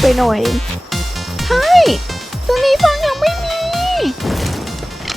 ไปหน่อย ใช่ ตัวนี้ฟังยังไม่มี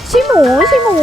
ใช่หมูใช่หมู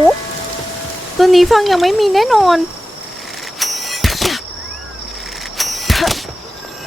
ตัวนี้ฟังยังไม่มีแน่นอน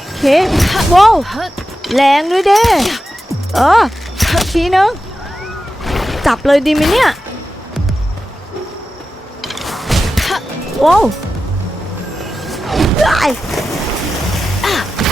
โอเคว้าวแรงด้วยเด้เออทีนึงจับเลยดีไหมเนี่ยว้าวได้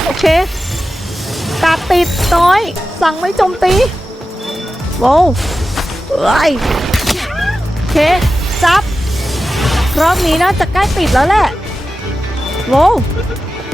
โอเค กาดติดน้อย สั่งไม่โจมตีว้วเอ้ยโอเคจับรอบนี้น่าจะใกล้ติดแล้วแหละโว้ว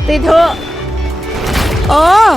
ติดเถอะเออ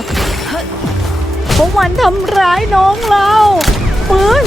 พวกมันทำร้ายน้องเราปืน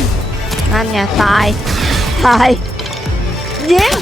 นั่นไงตาย ตาย ยิง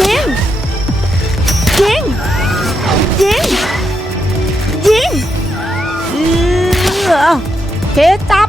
ยิง ยิง ยิง เออเคจับ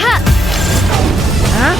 ฮะฮะ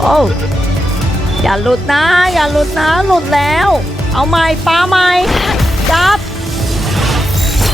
โอ้อย่าหลุดนะ อย่าหลุดนะหลุดแล้ว เอาใหม่ปาใหม่จับ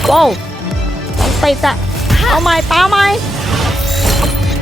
โอ้ต้องติดอะเอาใหม่ปาใหม่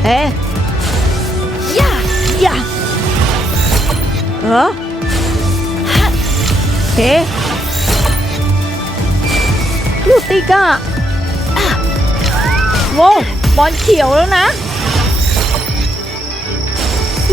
เฮ้ย่าย่าเออเฮ้ลูกติกอะ โว้วบอลเขียวแล้วนะ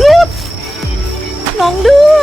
ลูดน้องดื้อ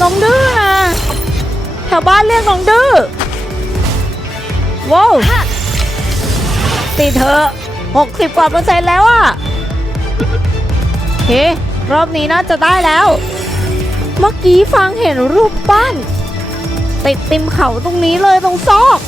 น้องดื้อนะแถวบ้านเรียกน้องดื้อว้าวตีเธอะหกสิบกว่าเปอร์เซ็นต์แล้วอะโอเครอบนี้น่าจะได้แล้ว เมื่อกี้ฟังเห็นรูปปั้นติดติมเขาตรงนี้เลยตรงซอก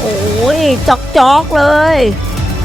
โอ้ยจอกจอกๆเลย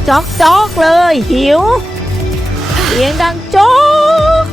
จอกจอกๆเลย หิวเสียงดังจอก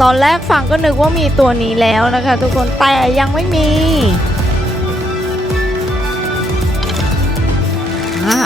ตอนแรกฟังก็นึกว่ามีตัวนี้แล้วนะคะ ทุกคนแต่ยังไม่มี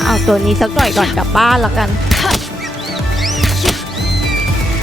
เอาตัวนี้สักหน่อยก่อนกลับบ้านแล้วกัน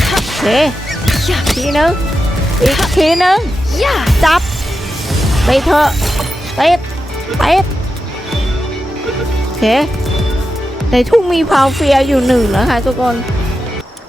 โอเคทีนึงอีกทีนึงจับไปเถอะ เป็ดเป็ดโอเคในทุ่งมีพาวเฟียอยู่หนึ่งนะคะทุกคน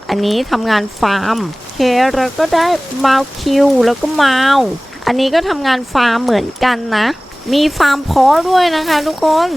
อันนี้ทำงานฟาร์มโอเคเราก็ได้มาวคิวแล้วก็มาวอันนี้ก็ทำงานฟาร์มเหมือนกันนะ มีฟาร์มเพาะด้วยนะคะทุกคน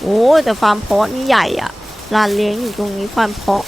โอ้แต่ฟาร์มเพาะนี่ใหญ่อะลานเลี้ยงอยู่ตรงนี้ฟาร์มเพาะ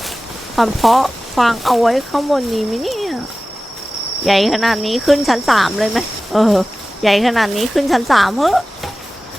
ฟาร์มเพาะฟางเอาไว้ข้างบนนี้ไหมเนี่ย ใหญ่ขนาดนี้ขึ้นชั้นสามเลยไหมเออ ใหญ่ขนาดนี้ขึ้นชั้นสามเฮ้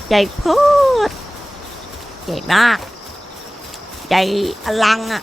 ใหญ่โพูดใหญ่มาก ใหญ่อลังอะ่ะ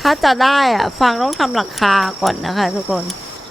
ถ้าจะได้อะ่ะ ฟังต้องทำหลังคาก่อนนะคะทุกคน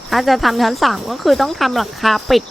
ถ้าจะทำชั้นสามก็คือต้องทำหลังคาปิด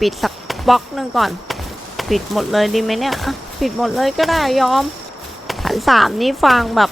ปิดสักบล็อกหนึ่งก่อน ปิดหมดเลยดีไหมเนี่ยปิดหมดเลยก็ได้ยอมชั้นสามนี่ฟังแบบ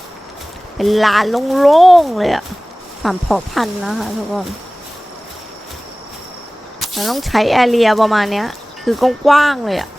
เป็นลานโล่งๆเลยอะฟาร์มเพาะพันนะคะทุกคน เราต้องใช้แอเรียประมาณเนี้ย คือกว้างๆเลยอะ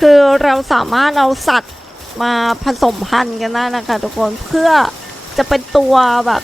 คือเราสามารถเอาสัตว์มาผสมพันธุ์กันได้นะคะทุกคนเพื่อจะเป็นตัวแบบ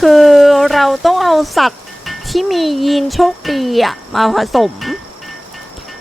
คือเราต้องเอาสัตว์ที่มียีนโชคดีอะมาผสม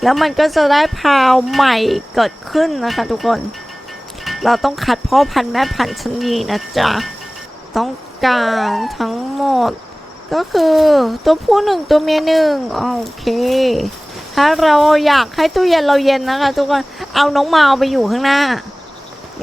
แล้วมันก็จะได้พาวใหม่เกิดขึ้นนะคะทุกคน เราต้องคัดพ่อพันธุ์แม่พันธุ์ชั้นดีนะจ๊ะ ต้องการทั้งหมด ก็คือตัวผู้หนึ่งตัวเมียหนึ่งโอเค ถ้าเราอยากให้ตู้เย็นเราเย็นนะคะ ทุกคนเอาน้องมาวไปอยู่ข้างหน้า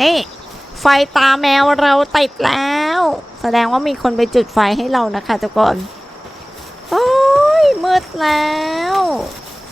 นี่ ไฟตาแมวเราติดแล้ว แสดงว่ามีคนไปจุดไฟให้เรานะคะทุกคนโอ้ยมืดแล้ว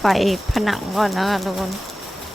ไฟผนังก่อนนะคะทุกคน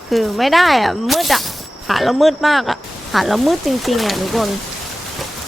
คือไม่ได้อะมืดอะหาแล้วมืดมากอะหาแล้วมืดจริงๆอะทุกคน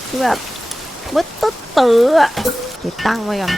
คือแบบมืดตึ๊ดตื้ออะ ติดตั้งไว้ก่อน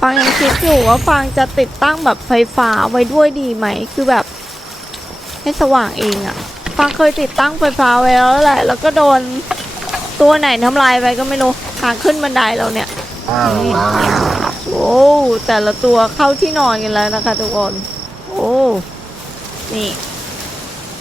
ฟังยังคิดอยู่ว่าฟังจะติดตั้งแบบไฟฟ้าไว้ด้วยดีไหมคือแบบ ให้สว่างเองอะฟังเคยติดตั้งไฟฟ้าไว้แล้วแหละ แล้วก็โดนตัวไหนทำลายไปก็ไม่รู้ทางขึ้นบันไดเราเนี่ยโอ้แต่ละตัวเข้าที่นอนกันแล้วนะคะทุกคนโอ้นี่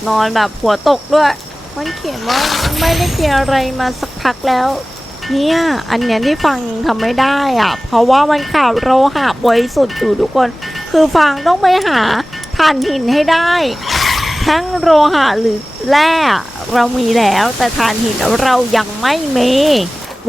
นอนแบบหัวตกด้วย มันเขียนว่าไม่ได้กินอะไรมาสักพักแล้ว เนี่ย อันเนี้ยที่ฟังยังทำไม่ได้อะ เพราะว่ามันขาดโลหะบริสุทธิ์อยู่ทุกคน คือฟังต้องไปหาถ่านหินให้ได้ทั้งโลหะหรือแร่เรามีแล้วแต่ถ่านหินเรายังไม่มี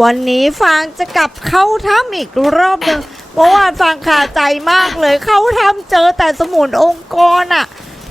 วันนี้ฟางจะกลับเข้าถ้ำอีกรอบหนึ่งเมื่อวานฟางขาดใจมากเลยเข้าถ้ำเจอแต่สมุนองค์กรอะ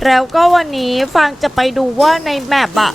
แล้วก็วันนี้ฟางจะไปดูว่าในแมปอะ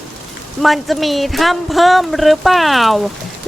มันจะมีถ้ำเพิ่มหรือเปล่า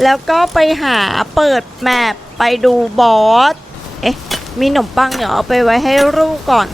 แล้วก็ไปหาเปิดแมปไปดูบอส เอ๊ะ มีขนมปังเดี๋ยวเอาไปไว้ให้ลูกก่อน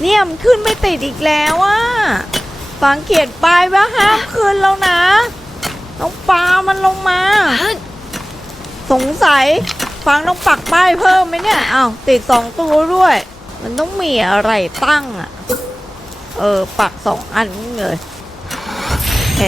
เนี่ยมันขึ้นไม่ติดอีกแล้วอะฟังเขียนป้ายว่าห้ามขึ้นแล้วนะต้องปามันลงมา สงสัยฟังต้องปักป้ายเพิ่มไหมเนี่ยอ้าวติดสองตัวด้วย มันต้องมีอะไรตั้งอะเออ ปักสองอันนี่เลยโอเค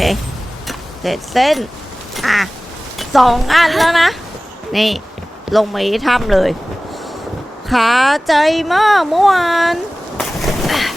เสร็จเส้น อะ สองอันแล้วนะ นี่ ลงมาที่ถ้ำเลย ขาใจมากเมื่อวาน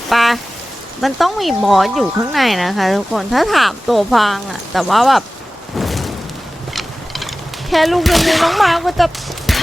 ไปมันต้องมีบอสอยู่ข้างในนะคะทุกคนถ้าถามตัวพังอะแต่ว่าแบบ แค่ลูกนึงน้องมาก็จะ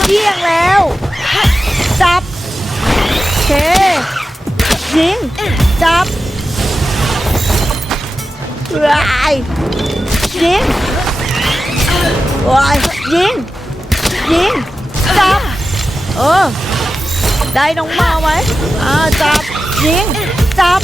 เยี่ยงแล้ว จับเคยิง จับวายยิง วายยิง ยิง จับ เออ ได้น้องมาไหมอ่า จับ ยิง จับ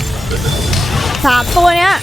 สามตัวเนี้ย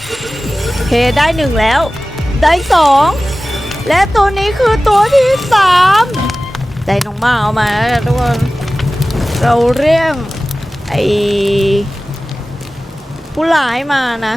เคได้หนึ่งแล้ว ได้สองและตัวนี้คือตัวที่สามได้น้องมาเอามาแล้วทุกคนเราเรียกไอ้ผู้ร้ายมานะ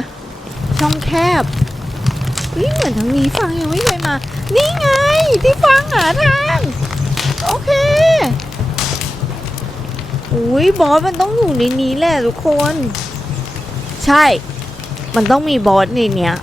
ช่องแคบเหมือนทางนี้ฟังยังไม่เคยมา นี่ไง ที่ฟังหาทาง โอเค อุ้ยบอสมันต้องอยู่ในนี้แหละทุกคน ใช่ มันต้องมีบอสในเนี้ย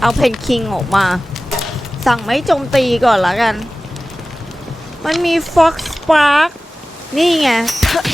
เอาเพนคิงออกมา สั่งไม่โจมตีก่อนละกัน มันมี Fox Spark นี่ไง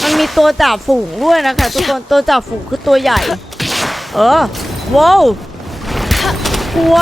มันมีตัวจ่าฝูงด้วยนะคะ ทุกคน ตัวจ่าฝูงคือตัวใหญ่ เออว้าว กลัว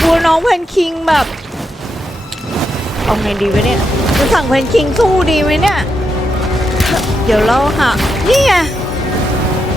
กลัวน้องเพนคิงแบบเอาไงดีวะเนี่ยจะสั่งเพนคิงสู้ดีไหมเนี่ยเดี๋ยวเราหานี่ไง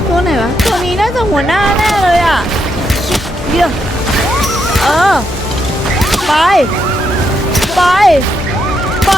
ตัวไหนวะตัวนี้น่าจะหัวหน้าแน่เลยอะเดี๋ยวเออไปไปไป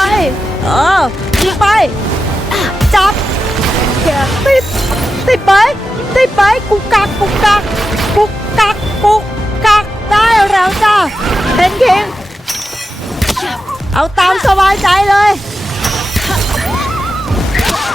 เออยิงไปจับติดติดไปติดไปกุกกักกุกกักกุกกักกุกกัก ได้แล้วจ้าเป็นคิง เอาตามสบายใจเลย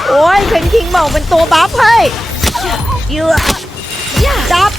โอ้ยเพนคิงบอกเป็นตัวบัฟให้เยือจับ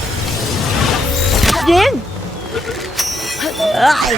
ยิงเอ้ย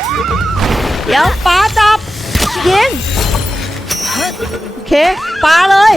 เดี๋ยวปาจับ ยิง โอเคปาเลย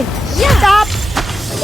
จับ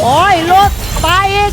โอ้ยลดปาอีก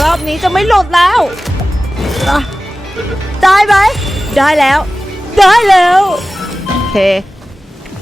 รอบนี้จะไม่หลดแล้ว ได้ไหม ได้แล้ว ได้แล้วโอเค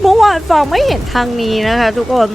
เมื่อวานฟังไม่เห็นทางนี้นะคะ ทุกคน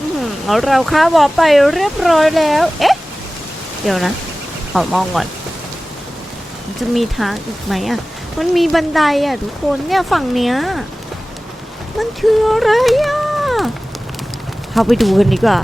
อื้อหือเราข้าวอไปเรียบร้อยแล้ว เอ๊ะ เดี๋ยวนะ ขอมองก่อนมันจะมีทางอีกไหมอะ มันมีบันไดอะ ทุกคนเนี่ยฝั่งเนี้ย มันคืออะไรอะ เข้าไปดูกันดีกว่า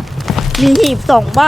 มีหีบสองใบ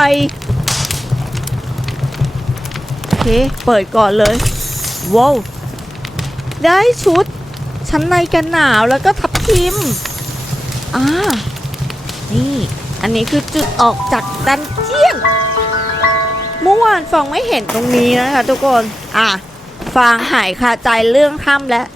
โอเค เปิดก่อนเลย ว้าวได้ชุด ชั้นในกันหนาวแล้วก็ทับทิมอ่านี่ อันนี้คือจุดออกจากดันเจียน เมื่อวานฟังไม่เห็นตรงนี้นะคะทุกคน อะฟังหายคาใจเรื่องถ้ำแล้ว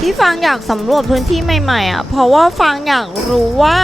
ที่ฟังอยากสำรวจพื้นที่ใหม่ๆอะ เพราะว่าฟังอยากรู้ว่า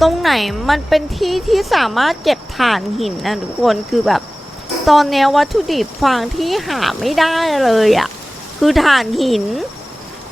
ตรงไหนมันเป็นที่ที่สามารถเก็บถ่านหินนะทุกคนคือแบบ ตอนนี้วัตถุดิบฟังที่หาไม่ได้เลยอะ คือถ่านหิน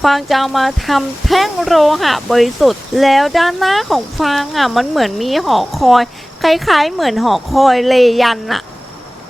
ฟางจะเอามาทำแท่งโลหะบริสุทธิ์ แล้วด้านหน้าของฟางอะ มันเหมือนมีหอคอย คล้าย ๆ เหมือนหอคอยเลยันอะ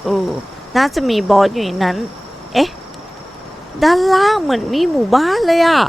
เออน่าจะมีบอสอยู่ในนั้น เอ๊ะ ด้านล่างเหมือนมีหมู่บ้านเลยอะ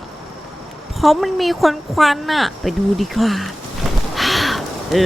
เพราะมันมีควันควันๆอะ ไปดูดีกว่า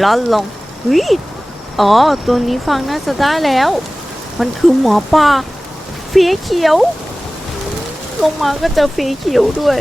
ล่อนลงเฮ้ยอ๋อ ตัวนี้ฟังน่าจะได้แล้ว มันคือหมอปลาเฟีเขียว ลงมาก็เจอฟีเขียวด้วย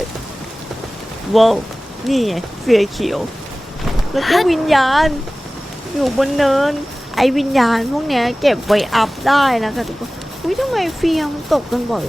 ว้าวนี่ไงฟีเขียว แล้วก็วิญญาณ อยู่บนเนิน ไอวิญญาณพวกเนี้ยเก็บไว้อัพได้นะคะทุกคนอุ้ยทำไมเฟียมันตกกันบ่อย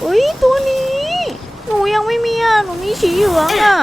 เอุ้ยตัวนี้ หนูยังไม่มีอะหนูมีสีเหลืองอะ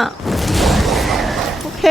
โอเค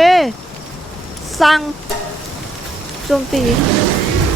สั่งโจมตี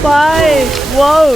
ไปว้าว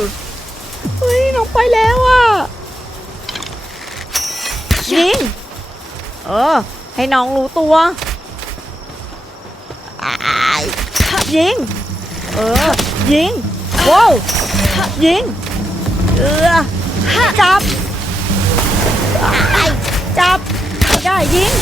ฮ้ยน้องไปแล้วอะยิงเออ ให้น้องรู้ตัวอ้ายยิง เออ ยิงว้าวยิง เออจับอ้ายจับไม่ได้ยิง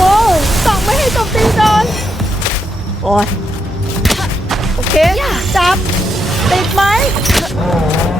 ว้าวสั่งไม่ให้โจมตีก่อนโอ้ยโอเค จับ ติดไหม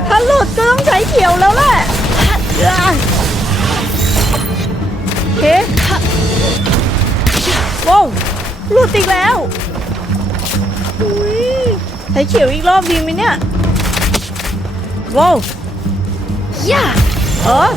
ถ้าหลุดก็ต้องใช้เขียวแล้วแหละเอ้ยโอเคว้าวหลุดอีกแล้วอุ้ยใช้เขียวอีกรอบดีไหมเนี่ยว้าว Yeah! เออ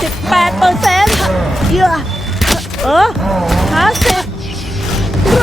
สิบแปดเปอร์เซ็นต์เยอะเออห้าสิบ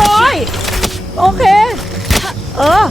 ร้อยโอเค เออ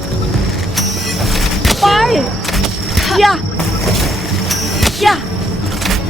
ไปอย่าอย่า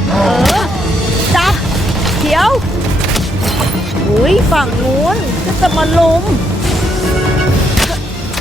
เออ จับเขียวอุ้ยฝั่งนู้นก็จะมาลม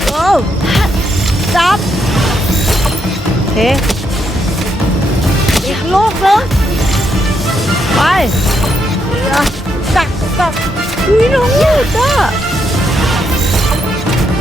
เออจับโอเคอีกลูกนึงไปอย่ากักกักอุ้ยน้องหลุดอะ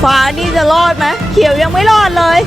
ฟ้านี่จะรอดไหมเขียวยังไม่รอดเลย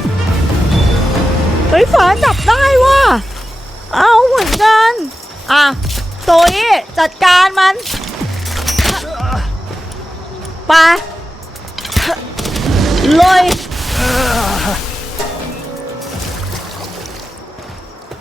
เฮ้ยฟ้าจับได้ว่ะเอาเหมือนกัน อะโซยี่จัดการมันไปเลย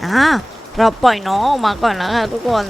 อะเราปล่อยน้องออกมาก่อนนะคะทุกคน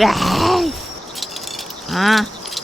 แย่อะ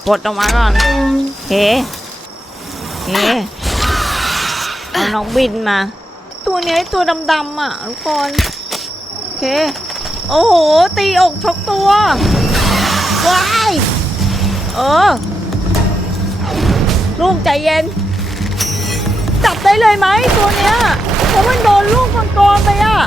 ปลดออกมาก่อนเฮ้ เอาน้องบินมา ตัวนี้ตัวดำๆอะทุกคนโอเค โอ้โห ตีอกชกตัวว้ายเออ ลูกใจเย็น จับได้เลยไหมตัวเนี้ยเพราะมันโดนลูกมังกรไปอะ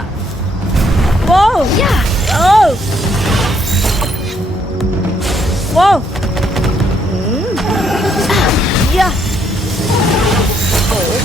ว้าวเออว้าว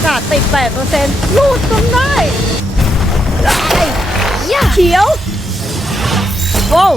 กาสติดแปดเปอร์เซ็นต์ลูดจนได้ได้ Yeah! เขียวโว้ว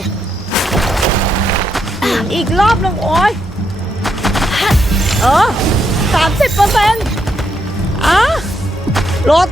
อีกรอบหนึ่งโอ้ยเออสามสิบเปอร์เซ็นต์อะลด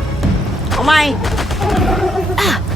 เอาใหม่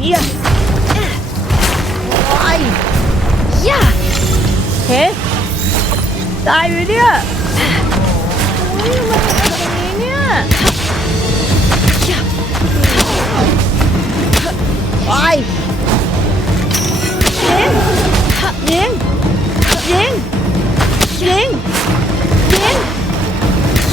เยี่ยโอ้ย Yeah! เฮ้ได้อยู่เนี่ย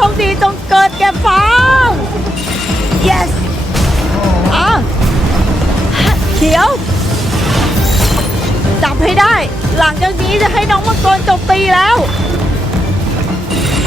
ความโชคดีจงเกิดแก่ฟัง yes อะเขียว จับให้ได้ หลังจากนี้จะให้น้องมังกรโจมตีแล้ว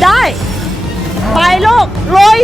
ได้ ไปลูกลุย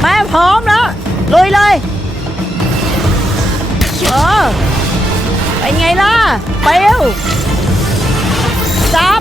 แม่พร้อมแล้วลุยเลยเออเป็นไงล่ะ เปลวจับ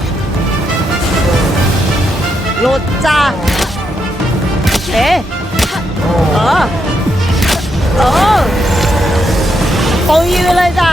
หลุดจ้าเอ๊ะเออเออตุยไปเลยจ้ะ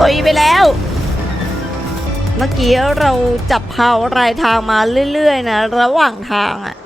ตุยไปแล้วมันมื่อกี้เราจับพาวรายทางมาเรื่อยๆนะ ระหว่างทางอะ่ะ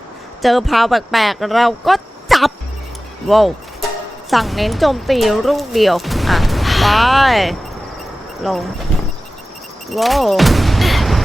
เจอพาวแปลกๆ เราก็จับว้าวสั่งเน้นโจมตีลูกเดียว อะ ไป ลง ว้าว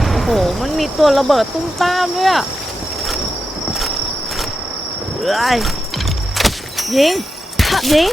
โอ้โห มันมีตัวระเบิดตุ้มตามด้วยอะเอ้ยยิง ยิง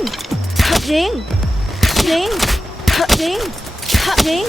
ยิง ยิง ยิง ยิง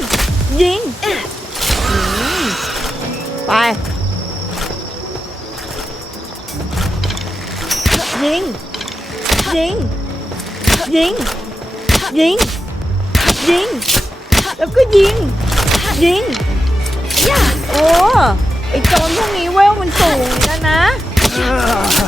ยิง ไป ยิง ยิง ยิง ยิง ยิง แล้วก็ยิง ยิงย่าโอ้ไอโจรพวกนี้เวลมันสูงนกันะ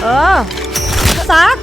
เออซัก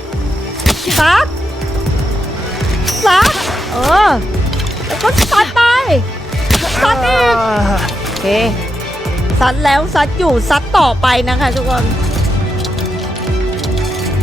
ซักซักเออ แล้วก็ซัดไปซัดอีกโอเคซัดแล้วซัดอยู่ซัดต่อไปนะคะทุกคน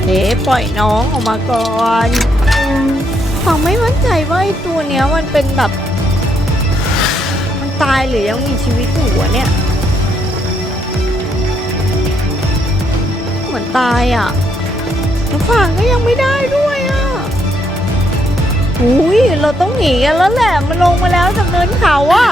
เฮ้ปล่อยน้องออกมาก่อนฟังไม่มั่นใจว่าไอตัวเนี้ยมันเป็นแบบ ตายหรือยังมีชีวิตอยู่วะเนี่ย เหมือนตายอะแล้วฝั่งก็ยังไม่ได้ด้วยอะอุ้ยเราต้องหนีกันแล้วแหละ มันลงมาแล้วจากเนินเขาอะ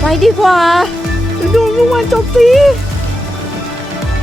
ไปดีกว่าดี๋ยวโดนลูกวันจมตี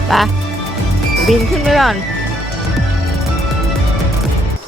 ไปบินขึ้นไปก่อน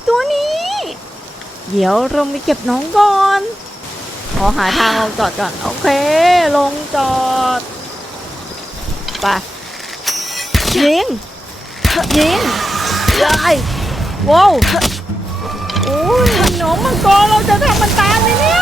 ตัวนี้ เดี๋ยวเราไปเก็บน้องก่อน ขอหาทางลงจอดก่อน โอเค ลงจอด ไป ยิง ยิงเลยว้าวโอ้ยน้องมังกรเราจะทำมันตายไหมเนี่ย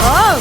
เออ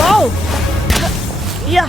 ว้าวอย่า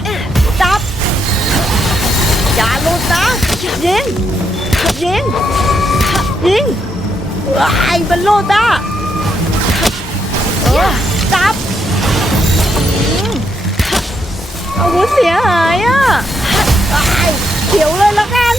จับอย่าลุดนะยิงยิงยิง ว้ายมันหลุดอะจับอืมอาวุธเสียหายอะเขียวเลยละกัน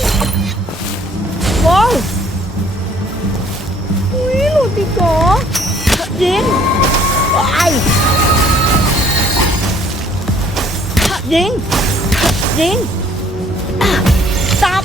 ว้าวอุ้ยหลุดอีกเหรอยิงว้ายยิง ยิง จับ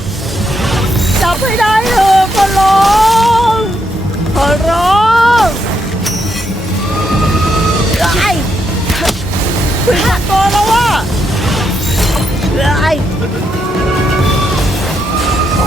จับให้ได้เถอะ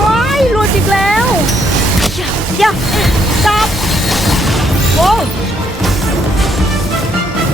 ว้ายหลุดอีกแล้วยาจับโอ้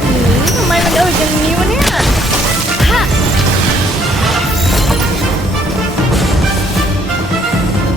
หืมทำไมมันเอ่ยอย่างนี้วะเนี่ยฮะ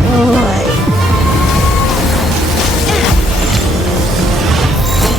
โอ้ย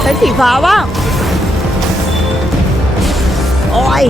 ใช้สีฟ้าบ้างโอ้ย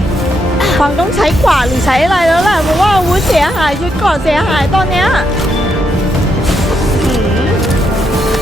ฟังต้องใช้ขวาหรือใช้อะไรแล้วแหละเพราะว่าอาวุธเสียหายชุดก่อนเสียหายตอนเนี้ย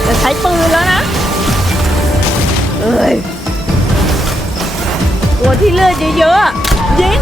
จะใช้ปืนแล้วนะเอ้ยตัวที่เลือดเยอะๆยิง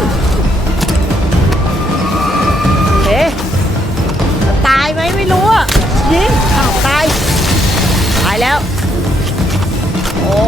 เอ๊ะตายไหมไม่รู้อะยิงอ้าวตาย ตายแล้ว โอ้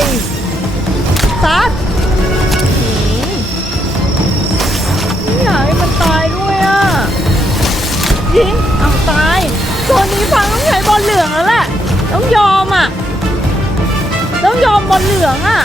ยซัด อยากให้มันตายด้วยอะยิงเอาตายตัวนี้ฟังต้องใช้บอลเหลืองแล้วแหละต้องยอมอะต้องยอมบอลเหลืองอะ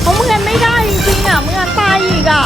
เพราะมึงงั้นไม่ได้จริงๆอะมึงงั้นตายอีกอะ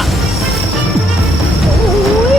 โอ้ย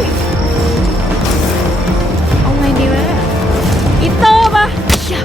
เอาไงดีวะอีเตอร์ปะย่า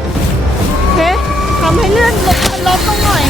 โอเคทำให้เลื่อนลดลดลงหน่อย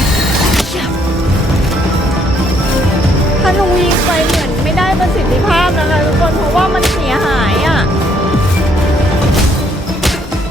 ถ้าหนูยิงไปเหมือน ไม่ได้ประสิทธิภาพนะคะทุกคนเพราะว่ามันเสียหายอะ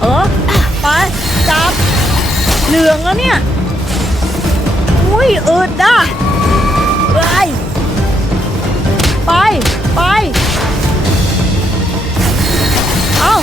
เออไปจับ เหลืองแล้วเนี่ย อุ้ยอึดอะไปไป ไป เอา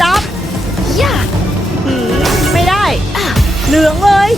จับย่าหืมไม่ได้ เหลืองเลย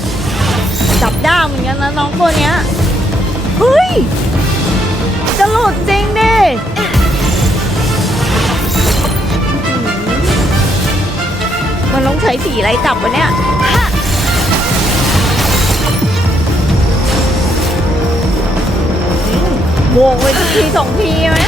จับยากเหมือนกันนะน้องตัวเนี้ย เฮ้ย หลุดจริงดิ มันลงใช้สีอะไรจับวะเนี่ย บวกไปสักทีสองทีไหม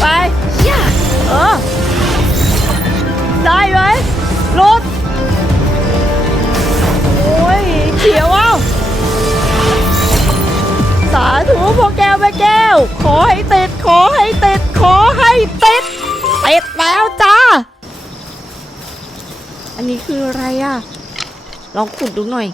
ไป เออ ได้ไหมรถโอ้ยเขียวเอา สาธุพ่อแก้วแม่แก้ว ขอให้ติด ขอให้ติด ขอให้ติดติดแล้วจ้า อันนี้คืออะไรอะ ลองขุดดูหน่อย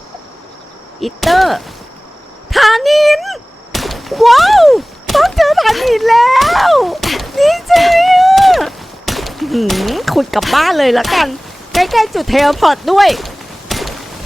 อิตเตอร์ทานิน ว้าว ต้องเจอทานินแล้ว นี่จริงหืมขุดกลับบ้านเลยละกัน ใกล้ๆจุดเทลพอร์ตด้วย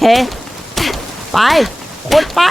เฮ้ ไป ขุดไป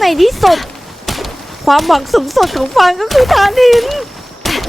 ในที่สุด ความหวังสูงสุดของฟังก็คือทานิน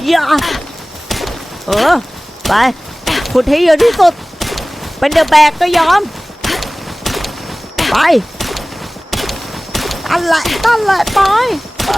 อย่า เออ ไปขุดให้เยอะที่สุด เป็นเดอะแบกก็ยอม ไปตั้นแหละตั้นแหละไปไป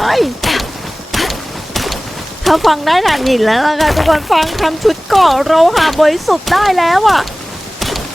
ถ้าฟังได้หนักหินแล้วนะคะทุกคนฟังคำชุดเกาะเราหาบริสุทธิ์ได้แล้วอะ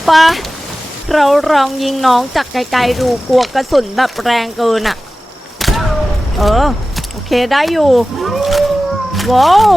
ปะ เราลองยิงน้องจากไกลๆดูกลัวกระสุนแบบแรงเกินอะเออ โอเคได้อยู่ว้าว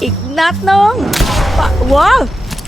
อีกนัดนึงว้าว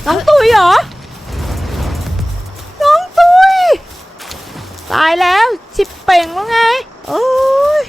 น้องตุยเหรอ น้องตุย ตายแล้วชิบเป่งแล้วไงโอ้ย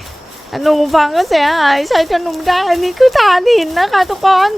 ธนูฟังก็เสียหายใช้ธนูได้ อันนี้คือฐานหินนะคะทุกคน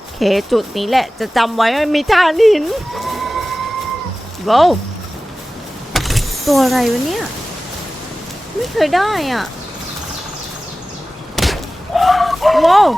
โอเคจุดนี้แหละจะจำไว้ว่มีฐานหิน ว้าวตัวอะไรวะเนี่ย ไม่เคยได้อะว้าว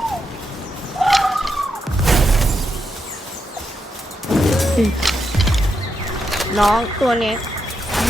น้องตัวนี้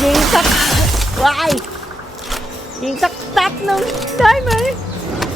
ยิงสักวายยิงสักตัดหนึ่งได้ไหม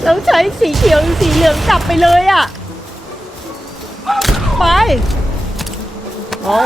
เราใช้สีเขียวหรือสีเหลืองจับไปเลยอะ ไปโอ้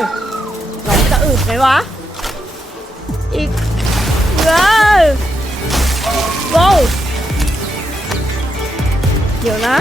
จะอึดไหมวะ อีกเว้ยโว้วเดี๋ยวนะ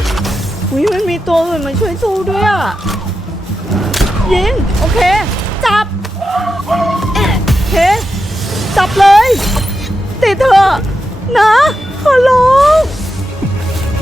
อุ้ยมันมีตัวอื่นมาช่วยสู้ด้วยอะ ยิง โอเค จับ โอเค จับเลย ติดเถอะนะ ขอร้อง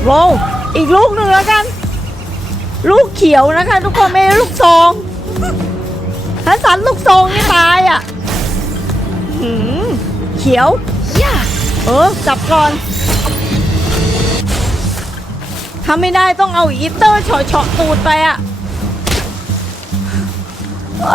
โว้วอีกลูกหนึ่งแล้วกัน ลูกเขียวนะคะ ทุกคนไม่ใช่ลูกซอง ถ้าสันลูกซองนี่ตายอะหืมเขียว，เออจับก่อนถ้าไม่ได้ต้องเอาอีเตอร์เฉาะๆตูดไปอะไป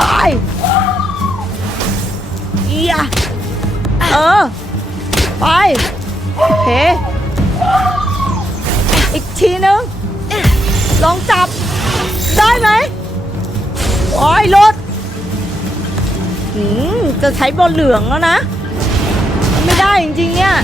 เอียเออ ไปเคอีกทีนึง ลองจับ ได้ไหม โอ้ยรถ จะใช้บอลเหลืองแล้วนะ ไม่ได้จริงๆเนี่ย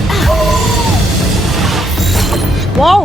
ว้าว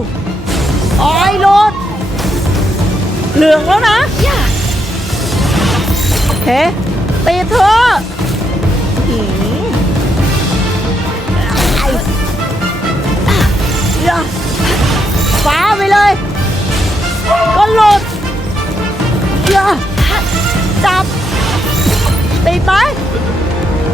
โอ้ยรถเหลืองแล้วนะ，โอเคตีเธอหืมฟ้าไปเลยก็หลุดจับ ติดไหม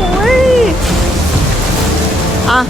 อุ้ยอะ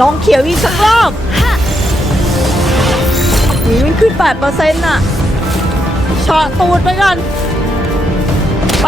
ลองเขียวอีกสักรอบอุ้ยมันขึ้น8%อร์เซ็นต์อะเฉาะตูดไปก่อนไป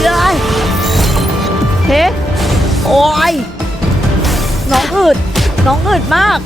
เย้ยเฮ้โอ้ยน้องอึดน้องอึดมาก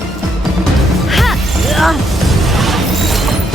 เอ้ย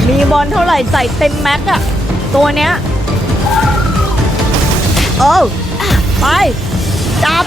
มีบอลเท่าไหร่ใส่เต็มแม็กอะตัวเนี้ย เออไป จับ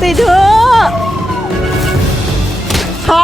ติดเถอะเฉา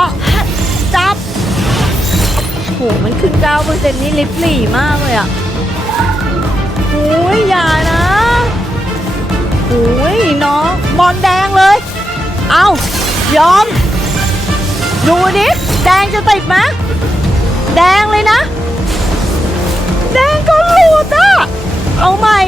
จับโหมันขึ้น9%นี่ลิบหลี่มากเลยอะโอ้ยอย่านะโอ้ยน้องบอลแดงเลย เอายอม ดูดิแดงจะติดไหมแดงเลยนะ แดงก็หลุดอะ เอาใหม่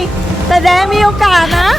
แต่แดงมีโอกาสนะ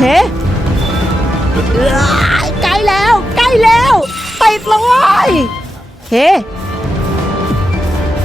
เฮ้ยใกล้แล้ว ใกล้แล้วติดแล้วยเฮ้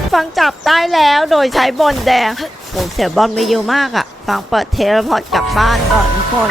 ฟังฟังจับได้แล้วโดยใช้บอลแดงโอ้เสียบอลไปเยอะมากอะฟังเปิดเทเลพอร์ตกลับบ้านก่อนทุกคน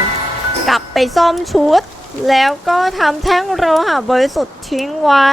กลับไปซ่อมชุด แล้วก็ทำแท่งโลหะบริสุทธิ์ทิ้งไว้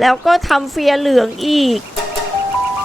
แล้วก็ทำเฟียเหลืองอีก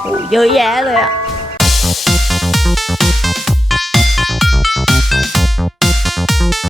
โอ้เยอะแยะเลยอะ